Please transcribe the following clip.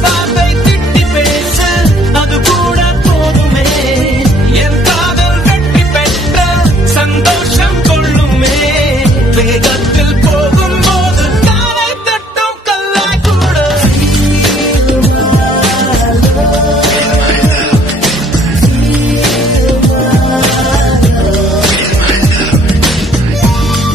Baba